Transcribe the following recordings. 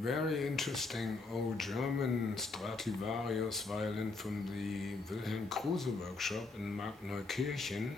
very interesting old German Stradivarius violin from the Wilhelm Kruse workshop in Markneukirchen.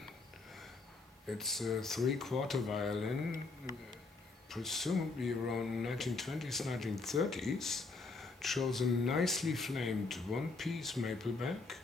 It's a three-quarter violin, presumably around 1920s, 1930s. It shows a nicely flamed one-piece maple back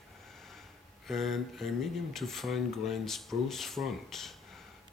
and a medium to fine grained spruce front.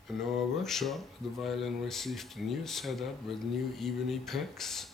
In our workshop, the violin received a new setup with new ebony pegs,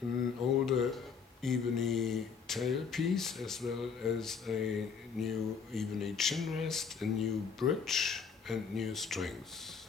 an older ebony tailpiece, as well as a new ebony chin rest, a new bridge, and new strings.